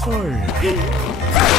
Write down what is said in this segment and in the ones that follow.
Sorry.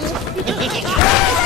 です。